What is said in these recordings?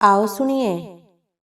ਆਓ ਸੁਣੀਏ।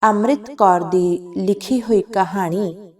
ਅੰਮ੍ਰਿਤ ਕੌਰ ਦੀ ਲਿਖੀ ਹੋਈ ਕਹਾਣੀ,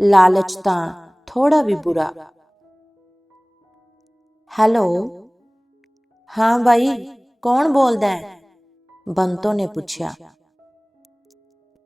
ਲਾਲਚ ਤਾਂ ਥੋੜਾ ਵੀ ਬੁਰਾ। ਹੈਲੋ? ਹਾਂ ਬਾਈ, ਕੌਣ ਬੋਲਦਾ ਹੈ? ਬੰਤੋ ਨੇ ਪੁੱਛਿਆ।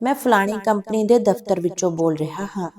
ਮੈਂ ਫਲਾਣੀ ਕੰਪਨੀ ਦੇ ਦਫ਼ਤਰ ਵਿੱਚੋਂ ਬੋਲ ਰਿਹਾ ਹਾਂ।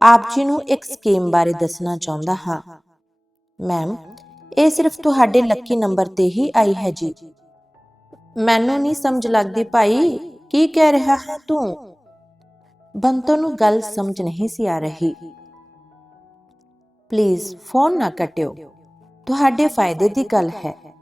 ਆਪ ਜੀ ਨੂੰ ਇੱਕ ਸਕੀਮ ਬਾਰੇ ਦੱਸਣਾ ਚਾਹੁੰਦਾ ਹਾਂ। ਮੈਮ, ਇਹ ਸਿਰਫ ਤੁਹਾਡੇ ਲੱਕੀ ਨੰਬਰ ਤੇ ਹੀ ਆਈ ਹੈ ਜੀ। ਮੈਨੂੰ ਨਹੀਂ ਸਮਝ ਲੱਗਦੀ ਭਾਈ, ਕੀ ਕਹਿ ਰਿਹਾ ਹੈ ਤੂੰ? ਬੰਤੋ ਨੂੰ ਗੱਲ ਸਮਝ ਨਹੀਂ ਸੀ ਆ ਰਹੀ। ਪਲੀਜ਼ ਫੋਨ ਨਾ ਕੱਟਿਓ। ਤੁਹਾਡੇ ਫਾਇਦੇ ਦੀ ਗੱਲ ਹੈ।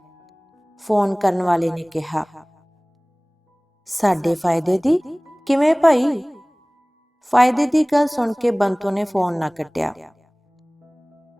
ਫੋਨ ਕਰਨ ਵਾਲੇ ਨੇ ਕਿਹਾ। ਸਾਡੇ ਫਾਇਦੇ ਦੀ? ਕਿਵੇਂ ਭਾਈ? ਫਾਇਦੇ ਦੀ ਗੱਲ ਸੁਣ ਕੇ ਬੰਤੋ ਨੇ ਫੋਨ ਨਾ ਕੱਟਿਆ।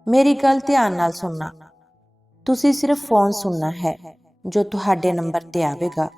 ਮੇਰੀ ਗੱਲ ਧਿਆਨ ਨਾਲ ਸੁਣਨਾ। ਤੁਸੀਂ ਸਿਰਫ ਫੋਨ ਸੁਣਨਾ ਹੈ। ਜੋ ਤੁਹਾਡੇ ਨੰਬਰ ਤੇ ਆਵੇਗਾ।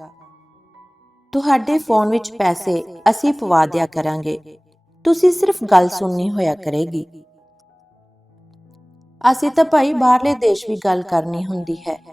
ਤੁਹਾਡੇ ਫੋਨ ਵਿੱਚ ਪੈਸੇ ਅਸੀਂ ਪਵਾ ਦਿਆ ਕਰਾਂਗੇ। ਤੁਸੀਂ ਸਿਰਫ ਗੱਲ ਸੁਣਨੀ ਹੋਇਆ ਕਰੇਗੀ। ਅਸੀਂ ਤਾਂ ਭਾਈ ਬਾਹਰਲੇ ਦੇਸ਼ ਵੀ ਗੱਲ ਕਰਨੀ ਹੁੰਦੀ ਹੈ।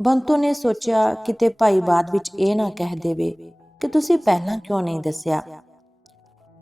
ਬੰਤੂ ਨੇ ਸੋਚਿਆ ਕਿਤੇ ਭਾਈ ਬਾਅਦ ਵਿੱਚ ਇਹ ਨਾ ਕਹਿ ਦੇਵੇ ਕਿ ਤੁਸੀਂ ਪਹਿਲਾਂ ਕਿਉਂ ਨਹੀਂ ਦੱਸਿਆ।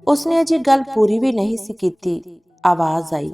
ਉਸਨੇ ਅਜੇ ਗੱਲ ਪੂਰੀ ਵੀ ਨਹੀਂ ਸੀ ਕੀਤੀ। ਆਵਾਜ਼ ਆਈ।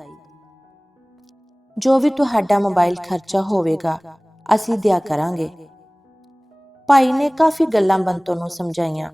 ਜੋ ਵੀ ਤੁਹਾਡਾ ਮੋਬਾਈਲ ਖਰਚਾ ਹੋਵੇਗਾ ਅਸੀਂ ਦਿਆ ਕਰਾਂਗੇ। ਭਾਈ ਨੇ ਕਾਫੀ ਗੱਲਾਂ ਬੰਤੋ ਨੂੰ ਸਮਝਾਈਆਂ।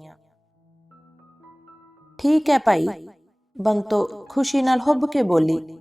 ਠੀਕ ਹੈ ਭਾਈ, ਬੰਤੋ ਖੁਸ਼ੀ ਨਾਲ ਹੁੱਬ ਕੇ ਬੋਲੀ।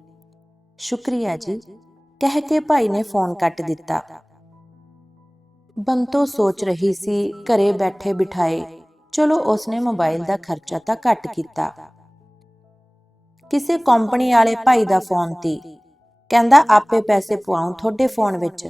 ਸ਼ੁਕਰੀਆ ਜੀ, ਕਹਿ ਕੇ ਭਾਈ ਨੇ ਫੋਨ ਕੱਟ ਦਿੱਤਾ। ਬੰਤੋ ਸੋਚ ਰਹੀ ਸੀ, ਘਰੇ ਬੈਠੇ ਬਿਠਾਏ, ਚਲੋ ਉਸਨੇ ਮੋਬਾਈਲ ਦਾ ਖਰਚਾ ਤਾਂ ਘੱਟ ਕੀਤਾ। ਕਿਸੇ ਕੰਪਨੀ ਵਾਲੇ ਭਾਈ ਦਾ ਫੋਨ ਤੀ ਕਹਿੰਦਾ, ਆਪੇ ਪੈਸੇ ਪਵਾਉਂ ਤੁਹਾਡੇ ਫੋਨ ਵਿੱਚ।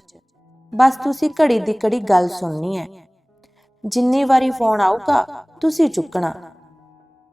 ਬਸ ਤੁਸੀਂ ਘੜੀ ਦੀ ਘੜੀ ਗੱਲ ਸੁਣਨੀ ਹੈ। ਜਿੰਨੀ ਵਾਰੀ ਫੋਨ ਆਊਗਾ, ਤੁਸੀਂ ਚੁੱਕਣਾ।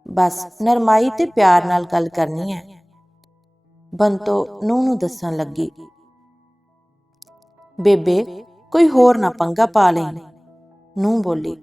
ਬਸ ਨਰਮਾਈ ਤੇ ਪਿਆਰ ਨਾਲ ਗੱਲ ਕਰਨੀ ਹੈ। ਬੰਤੋ ਨੂੰ ਨੂੰ ਦੱਸਣ ਲੱਗੀ, ਬੇਬੇ, ਕੋਈ ਹੋਰ ਨਾ ਪੰਗਾ ਪਾ ਲਈ। ਨੂੰ ਬੋਲੀ,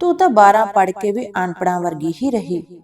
ਤੂੰ ਤਾਂ 12 ਪੜ ਕੇ ਵੀ ਅਨਪੜਾਂ ਵਰਗੀ ਹੀ ਰਹੀ।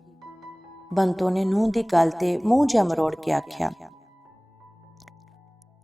ਬੰਤੋ ਨੇ ਨੂੰ ਦੀ ਗੱਲ ਤੇ ਮੂੰਹ ਜਿਹਾ ਮਰੋੜ ਕੇ ਆਖਿਆ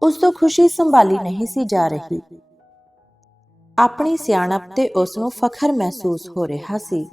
ਉਸ ਤੋਂ ਖੁਸ਼ੀ ਸੰਭਾਲੀ ਨਹੀਂ ਸੀ ਜਾ ਰਹੀ। ਆਪਣੀ ਸਿਆਣਪ ਤੇ ਉਸ ਨੂੰ ਫਖਰ ਮਹਿਸੂਸ ਹੋ ਰਿਹਾ ਸੀ।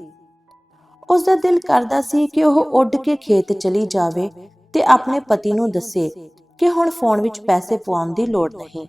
ਉਸ ਦਾ ਦਿਲ ਕਰਦਾ ਸੀ ਕਿ ਉਹ ਉੱਡ ਕੇ ਖੇਤ ਚਲੀ ਜਾਵੇ ਤੇ ਆਪਣੇ ਪਤੀ ਨੂੰ ਦੱਸੇ ਕਿ ਹੁਣ ਫੋਨ ਵਿੱਚ ਪੈਸੇ ਪਵਾਉਣ ਦੀ ਲੋੜ ਨਹੀਂ।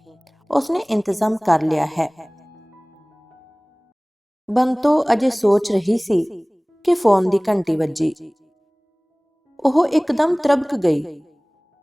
ਉਸਨੇ ਇੰਤਜ਼ਾਮ ਕਰ ਲਿਆ ਹੈ। ਬੰਤੋ ਅਜੇ ਸੋਚ ਰਹੀ ਸੀ ਕਿ ਫੋਨ ਦੀ ਘੰਟੀ ਵੱਜੀ। ਉਹ ਇੱਕਦਮ ਤਰਬਕ ਗਈ।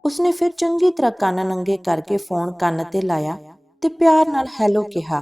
ਉਸਨੇ ਫਿਰ ਚੰਗੀ ਤਰ੍ਹਾਂ ਕੰਨ ਨੰਗੇ ਕਰਕੇ ਫੋਨ ਕੰਨ ਤੇ ਲਾਇਆ ਤੇ ਪਿਆਰ ਨਾਲ ਹੈਲੋ ਕਿਹਾ।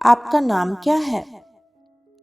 ਆਪਕਾ ਨਾਮ ਕੀ ਹੈ?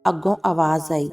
ਅੱਗੋਂ ਆਵਾਜ਼ ਆਈ।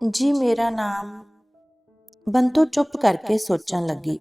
ਜੀ, ਮੇਰਾ ਨਾਮ ਬੰਤੋ ਚੁੱਪ ਕਰਕੇ ਸੋਚਣ ਲੱਗੀ।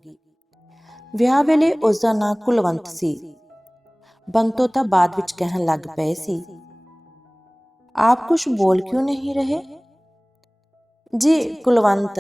ਵਿਆਹ ਵੇਲੇ ਉਸ ਦਾ ਨਾਂ ਕੁਲਵੰਤ ਸੀ। ਬੰਤੋ ਤਾਂ ਬਾਅਦ ਵਿੱਚ ਕਹਿਣ ਲੱਗ ਪਏ ਸੀ, ਆਪ ਕੁਝ ਬੋਲ ਕਿਉਂ ਨਹੀਂ ਰਹੇ? ਜੀ, ਕੁਲਵੰਤ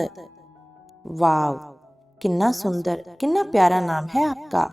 ਵਾਓ, ਕਿੰਨਾ ਸੁੰਦਰ, ਕਿੰਨਾ ਪਿਆਰਾ ਨਾਮ ਹੈ ਆਪਕਾ।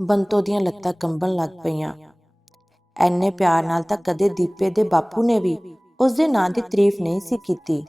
ਬੰਤੋ ਦੀਆਂ ਲੱਤਾਂ ਕੰਬਣ ਲੱਗ ਪਈਆਂ। ਐਨੇ ਪਿਆਰ ਨਾਲ ਤਾਂ ਕਦੇ ਦੀਪੇ ਦੇ ਬਾਪੂ ਨੇ ਵੀ ਉਸ ਦੇ ਨਾਂ ਦੀ ਤਾਰੀਫ ਨਹੀਂ ਸੀ ਕੀਤੀ।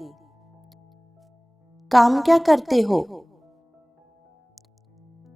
ਕੰਮ ਕਿਆ ਕਰਤੇ ਹੋ?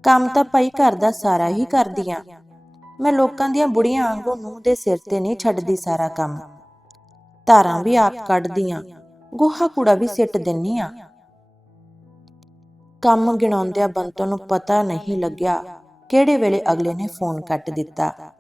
ਕੰਮ ਤਾਂ ਭਾਈ ਘਰ ਦਾ ਸਾਰਾ ਹੀ ਕਰਦੀਆਂ। ਮੈਂ ਲੋਕਾਂ ਦੀਆਂ ਬੁੜੀਆਂ ਵਾਂਗੂ ਨੂੰ ਦੇ ਸਿਰ ਤੇ ਨਹੀਂ ਛੱਡਦੀ ਸਾਰਾ ਕੰਮ। ਧਾਰਾਂ ਵੀ ਆਪ ਕੱਢਦੀਆਂ। ਗੋਹਾ ਕੂੜਾ ਵੀ ਸਿੱਟ ਦਿੰਨੀ ਆ। ਕੰਮ ਗਿਣਾਉਂਦਿਆਂ ਬੰਤੋਂ ਨੂੰ ਪਤਾ ਨਹੀਂ ਲੱਗਿਆ ਕਿਹੜੇ ਵੇਲੇ ਅਗਲੇ ਨੇ ਫੋਨ ਕੱਟ ਦਿੱਤਾ।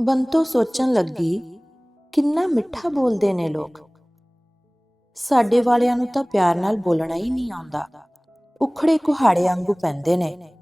ਬੰਤੋ ਸੋਚਣ ਲੱਗੀ, ਕਿੰਨਾ ਮਿੱਠਾ ਬੋਲਦੇ ਨੇ ਲੋਕ। ਸਾਡੇ ਵਾਲਿਆਂ ਨੂੰ ਤਾਂ ਪਿਆਰ ਨਾਲ ਬੋਲਣਾ ਹੀ ਨਹੀਂ ਆਉਂਦਾ। ਉਖੜੇ ਕੁਹਾੜੇ ਵਾਂਗੂ ਪੈਂਦੇ ਨੇ।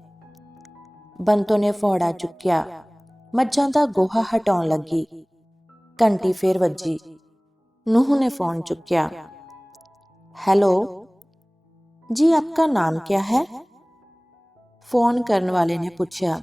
ਬੰਤੋ ਨੇ ਫੋੜਾ ਚੁੱਕਿਆ। ਮੱਝਾਂ ਦਾ ਗੋਹਾ ਹਟਾਉਣ ਲੱਗੀ। ਘੰਟੀ ਫੇਰ ਵੱਜੀ। ਨੂਹ ਨੇ ਫੋਨ ਚੁੱਕਿਆ ਹੈਲੋ ਜੀ ਆਪਕਾ ਨਾਮ क्या ਹੈ ਫੋਨ ਕਰਨ ਵਾਲੇ ਨੇ ਪੁੱਛਿਆ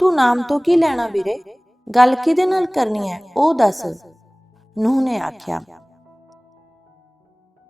ਤੂੰ ਨਾਮ ਤੋਂ ਕੀ ਲੈਣਾ ਵੀਰੇ ਗੱਲ ਕਿਹਦੇ ਨਾਲ ਕਰਨੀ ਹੈ ਉਹ ਦੱਸ ਨੂਹ ਨੇ ਆਖਿਆ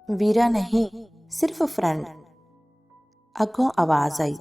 ਵੀਰਾ ਨਹੀਂ ਸਿਰਫ ਫਰੈਂਡ ਅੱਗੋਂ ਆਵਾਜ਼ ਆਈ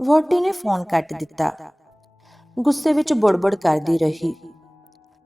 ਵੋਟੀ ਨੇ ਫੋਨ ਕੱਟ ਦਿੱਤਾ ਗੁੱਸੇ ਵਿੱਚ ਬੁੜਬੁੜ ਕਰਦੀ ਰਹੀ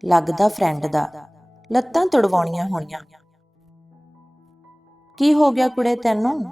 ਲੱਗਦਾ ਫਰੈਂਡ ਦਾ। ਲੱਤਾਂ ਤੜਵਾਉਣੀਆਂ ਹੋਣੀਆਂ। ਕੀ ਹੋ ਗਿਆ ਕੁੜੇ ਤੈਨੂੰ?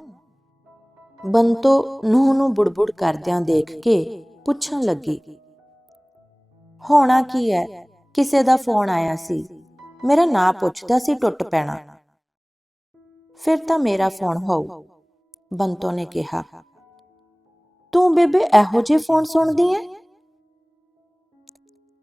ਬੰਤੋ ਨੂੰਹ ਨੂੰ ਬੁੜਬੁੜ ਕਰਦਿਆਂ ਦੇਖ ਕੇ ਪੁੱਛਣ ਲੱਗੀ। ਹੋਣਾ ਕੀ ਹੈ ਕਿਸੇ ਦਾ ਫੋਨ ਆਇਆ ਸੀ। ਮੇਰਾ ਨਾਂ ਪੁੱਛਦਾ ਸੀ, ਟੁੱਟ ਪੈਣਾ। ਫਿਰ ਤਾਂ ਮੇਰਾ ਫੋਨ ਹੋਊ, ਬੰਤੋ ਨੇ ਕਿਹਾ। ਤੂੰ ਬੇਬੇ ਇਹੋ ਜਿਹੇ ਫੋਨ ਸੁਣਦੀ ਐ?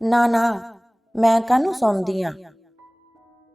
ਨਾ ਨਾ ਮੈਂ ਕਾਹਨੂੰ ਸੌਂਦੀ ਆ?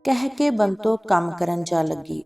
ਕਹਿ ਕੇ ਬੰਤੋ ਕੰਮ ਕਰਨ ਜਾ ਲੱਗੀ।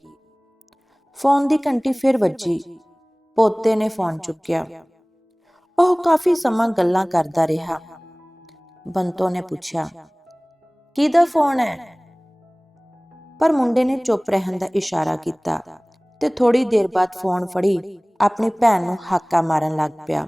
ਫੋਨ ਦੀ ਘੰਟੀ ਫਿਰ ਵੱਜੀ। ਪੋਤੇ ਨੇ ਫੋਨ ਚੁੱਕਿਆ। ਉਹ ਕਾਫੀ ਸਮਾਂ ਗੱਲਾਂ ਕਰਦਾ ਰਿਹਾ। ਬੰਤੋ ਨੇ ਪੁੱਛਿਆ, ਕਿਹਦਾ ਫੋਨ ਹੈ ਪਰ ਮੁੰਡੇ ਨੇ ਚੁੱਪ ਰਹਿਣ ਦਾ ਇਸ਼ਾਰਾ ਕੀਤਾ ਤੇ ਥੋੜੀ ਦੇਰ ਬਾਅਦ ਫੋਨ ਫੜੀ, ਆਪਣੀ ਭੈਣ ਨੂੰ ਹਾਕਾ ਮਾਰਨ ਲੱਗ ਪਿਆ।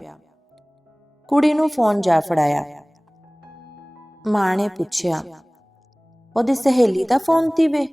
ਕੁੜੀ ਨੂੰ ਫੋਨ ਜਾ ਫੜਾਇਆ। ਮਾਂ ਨੇ ਪੁੱਛਿਆ, ਉਹਦੀ ਸਹੇਲੀ ਦਾ ਫੋਨ ਤੀ ਵੇ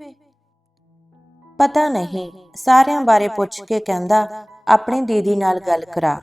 ਪਤਾ ਨਹੀਂ, ਸਾਰਿਆਂ ਬਾਰੇ ਪੁੱਛ ਕੇ ਕਹਿੰਦਾ, ਆਪਣੀ ਦੀਦੀ ਨਾਲ ਗੱਲ ਕਰਾ।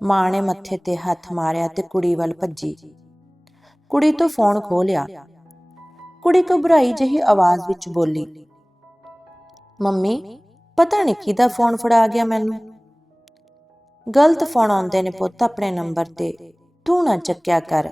ਮਾਂ ਨੇ ਮੱਥੇ ਤੇ ਹੱਥ ਮਾਰਿਆ ਤੇ ਕੁੜੀ ਵੱਲ ਭੱਜੀ। ਕੁੜੀ ਤੋਂ ਫੋਨ ਖੋਹ ਲਿਆ। ਕੁੜੀ ਘਬਰਾਈ ਜਿਹੀ ਆਵਾਜ਼ ਵਿੱਚ ਬੋਲੀ, ਮੰਮੀ, ਪਤਾ ਨਹੀਂ ਕਿਹਦਾ ਫੋਨ ਫੜਾ ਗਿਆ ਮੈਨੂੰ। ਗਲਤ ਫੋਨ ਆਉਂਦੇ ਨੇ ਪੁੱਤ ਆਪਣੇ ਨੰਬਰ ਤੇ। ਤੂੰ ਨਾ ਚੱਕਿਆ ਕਰ।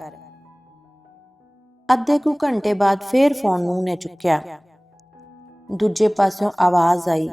ਅੱਧੇ ਕੁ ਘੰਟੇ ਬਾਅਦ ਫੇਰ ਫੋਨ ਨੂੰ ਨੇ ਚੁੱਕਿਆ ਦੂਜੇ ਪਾਸਿਓਂ ਆਵਾਜ਼ ਆਈ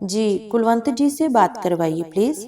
जी कुलवंत जी से बात करवाइए प्लीज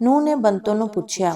नू ने बंतो ਨੂੰ ਪੁੱਛਿਆ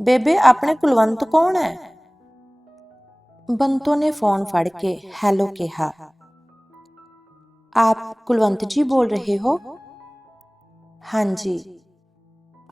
ਬੇਬੇ ਆਪਣੇ ਕੁਲਵੰਤ ਕੌਣ ਹੈ ਬੰਤੋ ਨੇ ਫੋਨ ਫੜ ਕੇ ਹੈਲੋ ਕਿਹਾ आप कुलवंत जी बोल रहे हो हाँ जी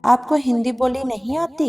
आपको हिंदी बोली नहीं आती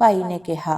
भाई ने कहा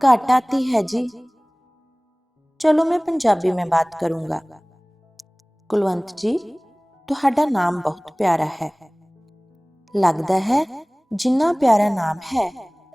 घट आती है जी ਚਲੋ ਮੈਂ ਪੰਜਾਬੀ में बात करूंगा ਕੁਲਵੰਤ ਜੀ ਤੁਹਾਡਾ ਨਾਮ ਬਹੁਤ ਪਿਆਰਾ ਹੈ ਲੱਗਦਾ ਹੈ ਜਿੰਨਾ ਪਿਆਰਾ ਨਾਮ ਹੈ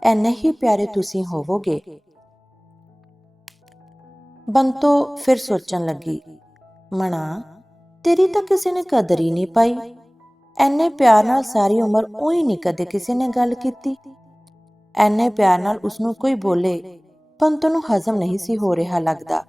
ਐਨੇ ਹੀ ਪਿਆਰੇ ਤੁਸੀਂ ਹੋਵੋਗੇ ਬੰਤੋ ਫਿਰ ਸੋਚਣ ਲੱਗੀ ਮਣਾ ਤੇਰੀ ਤਾਂ ਕਿਸੇ ਨੇ ਕਦਰ ਹੀ ਨਹੀਂ ਪਾਈ ਐਨੇ ਪਿਆਰ ਨਾਲ ਸਾਰੀ ਉਮਰ ਉਹੀ ਨਹੀਂ ਕਦੇ ਕਿਸੇ ਨੇ ਗੱਲ ਕੀਤੀ। ਐਨੇ ਪਿਆਰ ਨਾਲ ਉਸ ਨੂੰ ਕੋਈ ਬੋਲੇ ਪੰਤੋ ਨੂੰ ਹਜ਼ਮ ਨਹੀਂ ਸੀ ਹੋ ਰਿਹਾ ਲੱਗਦਾ।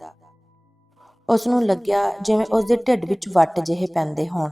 ਉਸ ਨੂੰ ਲੱਗਿਆ ਜਿਵੇਂ ਉਸ ਦੇ ਢਿੱਡ ਵਿੱਚ ਵੱਟ ਜਿਹੇ ਪੈਂਦੇ ਹੋਣ।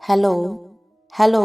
ਹੈਲੋ ਹੈਲੋ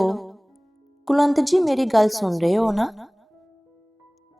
ਕੁਲੰਤ ਜੀ, ਮੇਰੀ ਗੱਲ ਸੁਣ ਰਹੇ ਹੋ ਨਾ?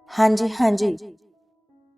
ਹਾਂਜੀ ਹਾਂਜੀ।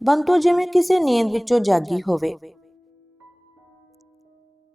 ਬੰਤੂ, ਜਿਵੇਂ ਕਿਸੇ ਨੀਂਦ ਵਿੱਚੋਂ ਜਾਗੀ ਹੋਵੇ।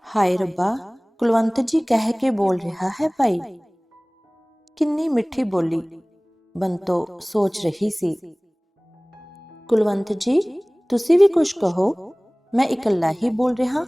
ਹਾਏ ਰੱਬਾ ਕੁਲਵੰਤ ਜੀ ਕਹਿ ਕੇ ਬੋਲ ਰਿਹਾ ਹੈ, ਭਾਈ, ਕਿੰਨੀ ਮਿੱਠੀ ਬੋਲੀ ਬੰਤੋ ਸੋਚ ਰਹੀ ਸੀ। ਕੁਲਵੰਤ ਜੀ, ਤੁਸੀਂ ਵੀ ਕੁਝ ਕਹੋ, ਮੈਂ ਇਕੱਲਾ ਹੀ ਬੋਲ ਰਿਹਾ।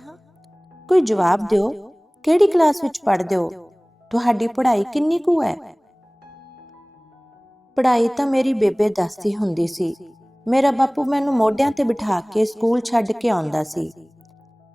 ਕੋਈ ਜਵਾਬ ਦਿਓ, ਕਿਹੜੀ ਕਲਾਸ ਵਿੱਚ ਪੜ੍ਹਦੇ ਹੋ? ਤੁਹਾਡੀ ਪੜ੍ਹਾਈ ਕਿੰਨੀ ਕੁ ਹੈ? ਪੜ੍ਹਾਈ ਤਾਂ ਮੇਰੀ ਬੇਬੇ ਦੱਸਦੀ ਹੁੰਦੀ ਸੀ। ਮੇਰਾ ਬਾਪੂ ਮੈਨੂੰ ਮੋਢਿਆਂ ਤੇ ਬਿਠਾ ਕੇ ਸਕੂਲ ਛੱਡ ਕੇ ਆਉਂਦਾ ਸੀ।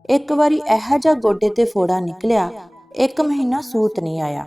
ਇੱਕ ਵਾਰੀ ਇਹੋ ਜਿਹਾ ਗੋਡੇ ਤੇ ਫੋੜਾ ਨਿਕਲਿਆ, ਇੱਕ ਮਹੀਨਾ ਸੂਤ ਨਹੀਂ ਆਇਆ।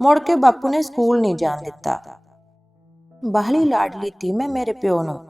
ਮੁੜ ਕੇ ਬਾਪੂ ਨੇ ਸਕੂਲ ਨਹੀਂ ਜਾਣ ਦਿੱਤਾ। ਬਾਹਲੀ ਲਾਡਲੀ ਤੀ ਮੈਂ ਮੇਰੇ ਪਿਓ ਨੂੰ।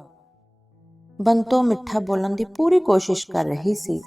ਬੰਤੋ ਮਿੱਠਾ ਬੋਲਣ ਦੀ ਪੂਰੀ ਕੋਸ਼ਿਸ਼ ਕਰ ਰਹੀ ਸੀ।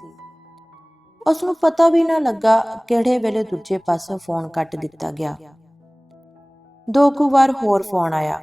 ਉਸ ਨੂੰ ਪਤਾ ਵੀ ਨਾ ਲੱਗਾ ਕਿਹੜੇ ਵੇਲੇ ਦੂਜੇ ਪਾਸੋਂ ਫੋਨ ਕੱਟ ਦਿੱਤਾ ਗਿਆ। ਦੋ ਕੁ ਵਾਰ ਹੋਰ ਫੋਨ ਆਇਆ।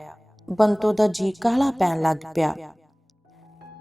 ਬੰਤੋ ਦਾ ਜੀ ਕਾਹਲਾ ਪੈਣ ਲੱਗ ਪਿਆ।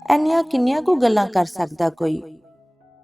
ਐਨੀਆਂ ਕਿੰਨੀਆਂ ਕੁ ਗੱਲਾਂ ਕਰ ਸਕਦਾ ਕੋਈ?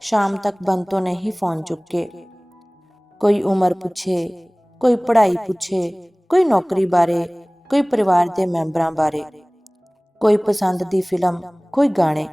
ਸ਼ਾਮ ਤੱਕ ਬੰਤੋ ਨੇ ਫੋਨ ਚੁੱਕੇ। ਕੋਈ ਉਮਰ ਪੁੱਛੇ, ਕੋਈ ਪੜ੍ਹਾਈ ਪੁੱਛੇ, ਕੋਈ ਨੌਕਰੀ ਬਾਰੇ, ਕੋਈ ਪਰਿਵਾਰ ਦੇ ਮੈਂਬਰਾਂ ਬਾਰੇ, ਕੋਈ ਪਸੰਦ ਦੀ ਫਿਲਮ, ਕੋਈ ਗਾਣੇ।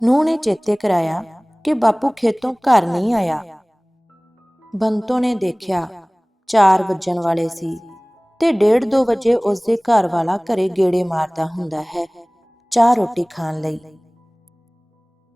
ਨੂੰਹ ਨੇ ਚੇਤੇ ਕਰਾਇਆ ਕਿ ਬਾਪੂ ਖੇਤੋਂ ਘਰ ਨਹੀਂ ਆਇਆ। ਬੰਤੋ ਨੇ ਦੇਖਿਆ 4 ਵੱਜਣ ਵਾਲੇ ਸੀ ਤੇ 1:30 2 ਵਜੇ ਉਸ ਦੇ ਘਰ ਵਾਲਾ ਘਰੇ ਗੇੜੇ ਮਾਰਦਾ ਹੁੰਦਾ ਹੈ, ਚਾਹ ਰੋਟੀ ਖਾਣ ਲਈ।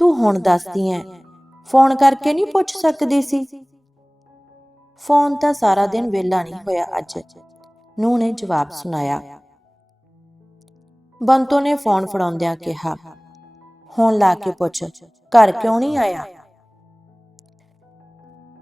ਤੂੰ ਹੁਣ ਦੱਸਦੀ ਐ। ਫੋਨ ਕਰਕੇ ਨਹੀਂ ਪੁੱਛ ਸਕਦੀ ਸੀ। ਫੋਨ ਤਾਂ ਸਾਰਾ ਦਿਨ ਵੇਲਾ ਨਹੀਂ ਹੋਇਆ ਅੱਜ। ਨੂੰਹ ਨੇ ਜਵਾਬ ਸੁਣਾਇਆ। ਬੰਤੋ ਨੇ ਫੋਨ ਫੜਾਉਂਦਿਆਂ ਕਿਹਾ, ਹੁਣ ਲਾ ਕੇ ਪੁੱਛ, ਘਰ ਕਿਉਂ ਨਹੀਂ ਆਇਆ?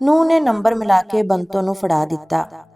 ਨੂੰਹ ਨੇ ਨੰਬਰ ਮਿਲਾ ਕੇ ਬੰਤੋ ਨੂੰ ਫੜਾ ਦਿੱਤਾ।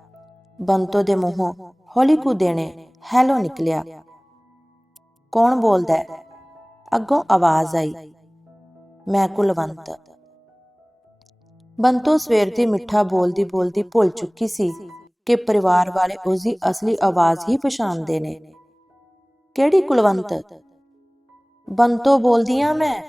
ਬੰਤੋ ਦੇ ਮੂੰਹੋਂ ਹੌਲੀ ਕੁ ਦੇਣੇ, ਹੈਲੋ ਨਿਕਲਿਆ। ਕੌਣ ਬੋਲਦਾ ਹੈ? ਅੱਗੋਂ ਆਵਾਜ਼ ਆਈ। ਮੈਂ ਕੁਲਵੰਤ। ਬੰਤੋ ਸਵੇਰ ਦੀ ਮਿੱਠਾ ਬੋਲਦੀ ਬੋਲਦੀ ਭੁੱਲ ਚੁੱਕੀ ਸੀ ਕਿ ਪਰਿਵਾਰ ਵਾਲੇ ਉਸ ਦੀ ਅਸਲੀ ਆਵਾਜ਼ ਹੀ ਪਛਾਣਦੇ ਨੇ। ਕਿਹੜੀ ਕੁਲਵੰਤ? ਬੰਤੋ ਬੋਲਦੀ ਆ ਮੈਂ?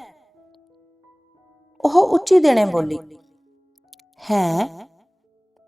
ਉਹ ਉੱਚੀ ਦੇਣੇ ਬੋਲੀ। ਹੈ?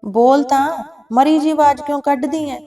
ਬੋਲ ਤਾਂ, ਮਰੀ ਜੀ ਆਵਾਜ਼ ਕਿਉਂ ਕੱਢਦੀ ਐ?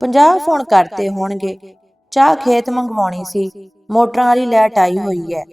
50 ਫੋਨ ਕਰਤੇ ਹੋਣਗੇ, ਚਾਹ ਖੇਤ ਮੰਗਵਾਉਣੀ ਸੀ, ਮੋਟਰਾਂ ਵਾਲੀ ਲੈਟ ਆਈ ਹੋਈ ਐ।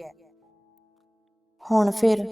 ਹੁਣ ਫਿਰ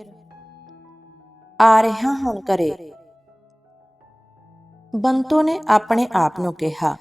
ਆ ਰਿਹਾ ਹੁਣ ਕਰੇ ਬੰਤੋ ਨੇ ਆਪਣੇ ਆਪ ਨੂੰ ਕਿਹਾ,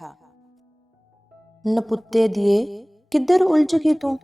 ਨਪੁੱਤੇ ਦੀਏ, ਕਿੱਧਰ ਉਲਝ ਗਈ ਤੂੰ?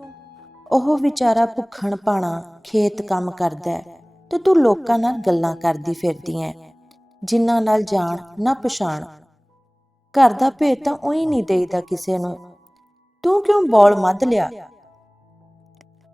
ਉਹ ਵਿਚਾਰਾ ਭੁੱਖਣ ਪਾਣਾ ਖੇਤ ਕੰਮ ਕਰਦਾ ਤੇ ਤੂੰ ਲੋਕਾਂ ਨਾਲ ਗੱਲਾਂ ਕਰਦੀ ਫਿਰਦੀ ਐ ਜਿਨ੍ਹਾਂ ਨਾਲ ਜਾਣ ਨਾ ਪਛਾਣ। ਘਰ ਦਾ ਭੇਤ ਤਾਂ ਉਹੀ ਨਹੀਂ ਦੇਈਦਾ ਕਿਸੇ ਨੂੰ। ਤੂੰ ਕਿਉਂ ਬੋਲ ਮੱਧ ਲਿਆ?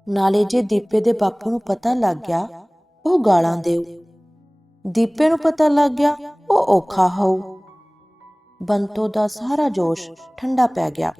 ਨਾਲੇ ਜੇ ਦੀਪੇ ਦੇ ਬਾਪੂ ਨੂੰ ਪਤਾ ਲੱਗ ਗਿਆ, ਉਹ ਗਾਲਾਂ ਦੇਊ। ਦੀਪੇ ਨੂੰ ਪਤਾ ਲੱਗ ਗਿਆ, ਉਹ ਔਖਾ ਹੋਊ। ਬੰਤੋ ਦਾ ਸਾਰਾ ਜੋਸ਼ ਠੰਡਾ ਪੈ ਗਿਆ।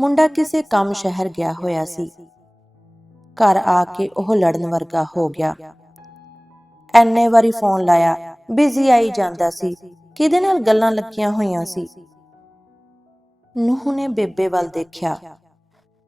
ਮੁੰਡਾ ਕਿਸੇ ਕੰਮ ਸ਼ਹਿਰ ਗਿਆ ਹੋਇਆ ਸੀ। ਘਰ ਆ ਕੇ ਉਹ ਲੜਨ ਵਰਗਾ ਹੋ ਗਿਆ। ਐਨੇ ਵਾਰੀ ਫੋਨ ਲਾਇਆ, ਬਿਜ਼ੀ ਆਈ ਜਾਂਦਾ ਸੀ, ਕਿਹਦੇ ਨਾਲ ਗੱਲਾਂ ਲੱਗੀਆਂ ਹੋਈਆਂ ਸੀ। ਨੂਹ ਨੇ ਬੇਬੇ ਵੱਲ ਦੇਖਿਆ।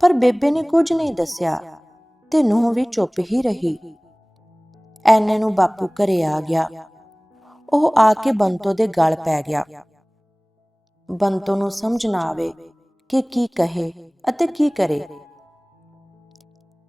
ਪਰ ਬੇਬੇ ਨੇ ਕੁਝ ਨਹੀਂ ਦੱਸਿਆ ਤੇ ਨੂੰਹ ਵੀ ਚੁੱਪ ਹੀ ਰਹੀ। ਐਨੇ ਨੂੰ ਬਾਪੂ ਘਰੇ ਆ ਗਿਆ। ਉਹ ਆ ਕੇ ਬੰਤੋ ਦੇ ਗਲ ਪੈ ਗਿਆ। ਬੰਤੋ ਨੂੰ ਸਮਝ ਨਾ ਆਵੇ ਕਿ ਕੀ ਕਹੇ ਅਤੇ ਕੀ ਕਰੇ।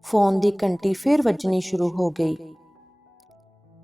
ਫੋਨ ਦੀ ਘੰਟੀ ਫੇਰ ਵੱਜਣੀ ਸ਼ੁਰੂ ਹੋ ਗਈ।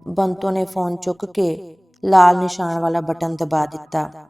ਬੰਤੋ ਨੇ ਫੋਨ ਚੁੱਕ ਕੇ ਲਾਲ ਨਿਸ਼ਾਨ ਵਾਲਾ ਬਟਨ ਦਬਾ ਦਿੱਤਾ।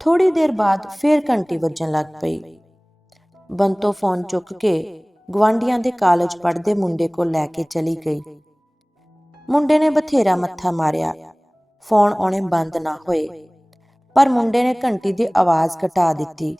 ਥੋੜੀ ਦੇਰ ਬਾਅਦ ਫੇਰ ਘੰਟੀ ਵੱਜਣ ਲੱਗ ਪਈ। ਬੰਤੋ ਫੋਨ ਚੁੱਕ ਕੇ ਗਵਾਂਡੀਆਂ ਦੇ ਕਾਲਜ ਪੜ੍ਹਦੇ ਮੁੰਡੇ ਕੋਲ ਲੈ ਕੇ ਚਲੀ ਗਈ। ਮੁੰਡੇ ਨੇ ਬਥੇਰਾ ਮੱਥਾ ਮਾਰਿਆ। ਫੋਨ ਆਉਣੇ ਬੰਦ ਨਾ ਹੋਏ, ਪਰ ਮੁੰਡੇ ਨੇ ਘੰਟੀ ਦੀ ਆਵਾਜ਼ ਘਟਾ ਦਿੱਤੀ।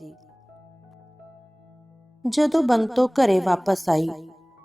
ਜਦੋਂ ਬੰਤੋ ਘਰੇ ਵਾਪਸ ਆਈ,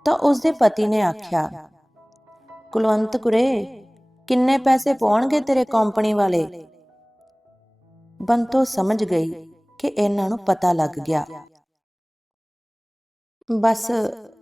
ਤਾਂ ਉਸਦੇ ਪਤੀ ਨੇ ਆਖਿਆ, ਕੁਲਵੰਤ ਕੁਰੇ, ਕਿੰਨੇ ਪੈਸੇ ਪਾਉਣਗੇ ਤੇਰੇ ਕੰਪਨੀ ਵਾਲੇ? ਬੰਤੋ ਸਮਝ ਗਈ ਕਿ ਇਹਨਾਂ ਨੂੰ ਪਤਾ ਲੱਗ ਗਿਆ। ਬਸ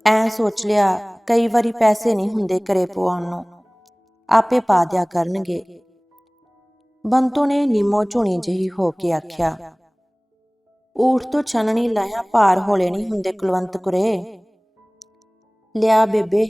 ਐ ਸੋਚ ਲਿਆ, ਕਈ ਵਾਰੀ ਪੈਸੇ ਨਹੀਂ ਹੁੰਦੇ ਘਰੇ ਪਵਾਉਣ ਨੂੰ। ਆਪੇ ਪਾ ਦਿਆ ਕਰਨਗੇ। ਬੰਤੋ ਨੇ ਨੀਮੋ ਝੁਣੀ ਜਿਹੀ ਹੋ ਕੇ ਆਖਿਆ, ਊਠ ਤੋਂ ਛਨਣੀ ਲਾਇਆ ਭਾਰ ਹੋਲੇ ਨਹੀਂ ਹੁੰਦੇ ਕੁਲਵੰਤ ਕੁਰੇ। ਲਿਆ ਬੇਬੇ,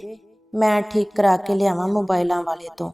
ਮੈਂ ਠੀਕ ਕਰਾ ਕੇ ਲਿਆਵਾਂ ਮੋਬਾਈਲਾਂ ਵਾਲੇ ਤੋਂ।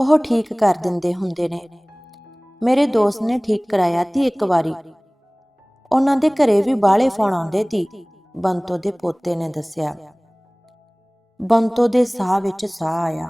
ਉਹ ਠੀਕ ਕਰ ਦਿੰਦੇ ਹੁੰਦੇ ਨੇ। ਮੇਰੇ ਦੋਸਤ ਨੇ ਠੀਕ ਕਰਾਇਆ ਤੀ ਇੱਕ ਵਾਰੀ। ਉਹਨਾਂ ਦੇ ਘਰੇ ਵੀ ਬਾਹਲੇ ਫੋਨ ਆਉਂਦੇ ਤੀ। ਬੰਤੋ ਦੇ ਪੋਤੇ ਨੇ ਦੱਸਿਆ, ਬੰਤੋ ਦੇ ਸਾਹ ਵਿੱਚ ਸਾਹ ਆਇਆ।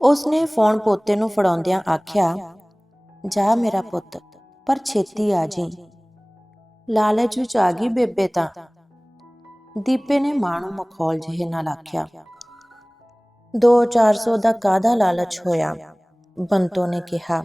ਉਸਨੇ ਫੋਨ ਪੋਤੇ ਨੂੰ ਫੜਾਉਂਦਿਆਂ ਆਖਿਆ, ਜਾ ਮੇਰਾ ਪੁੱਤ, ਪਰ ਛੇਤੀ ਆ ਜੀ। ਲਾਲਚ ਵਿੱਚ ਆ ਗਈ ਬੇਬੇ ਤਾਂ। ਦੀਪੇ ਨੇ ਮਾਂ ਨੂੰ ਮਖੌਲ ਜਿਹੇ ਨਾਲ ਆਖਿਆ 2-400 ਦਾ ਕਾਦਾ ਲਾਲਚ ਹੋਇਆ? ਬੰਤੋ ਨੇ ਕਿਹਾ,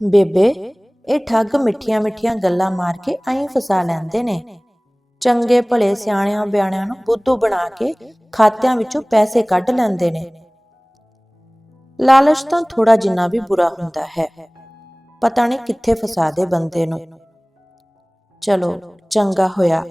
ਬੇਬੇ, ਇਹ ਠੱਗ ਮਿੱਠੀਆਂ ਮਿੱਠੀਆਂ ਗੱਲਾਂ ਮਾਰ ਕੇ ਐਂ ਫਸਾ ਲੈਂਦੇ ਨੇ। ਚੰਗੇ ਭਲੇ ਸਿਆਣਿਆਂ ਬਿਆਣਿਆਂ ਨੂੰ ਬੁੱਧੂ ਬਣਾ ਕੇ ਖਾਤਿਆਂ ਵਿੱਚੋਂ ਪੈਸੇ ਕੱਢ ਲੈਂਦੇ ਨੇ। ਲਾਲਚ ਤਾਂ ਥੋੜਾ ਜਿੰਨਾ ਵੀ ਬੁਰਾ ਹੁੰਦਾ ਹੈ। ਪਤਾ ਨਹੀਂ ਕਿੱਥੇ ਫਸਾ ਦੇ ਬੰਦੇ ਨੂੰ। ਚਲੋ, ਚੰਗਾ ਹੋਇਆ।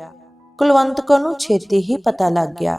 ਕੁਲਵੰਤ ਕੋ ਨੂੰ ਛੇਤੀ ਹੀ ਪਤਾ ਲੱਗ ਗਿਆ।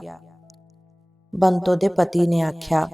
ਬੰਤੋ ਦੇ ਪਤੀ ਨੇ ਆਖਿਆ,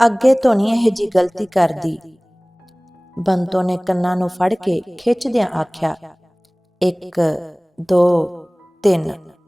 ਅੱਗੇ ਤੋਂ ਨਹੀਂ ਇਹ ਜੀ ਗਲਤੀ ਕਰਦੀ। ਬੰਤੋ ਨੇ ਕੰਨਾਂ ਨੂੰ ਫੜ ਕੇ ਖਿੱਚਦਿਆਂ ਆਖਿਆ 1 2 3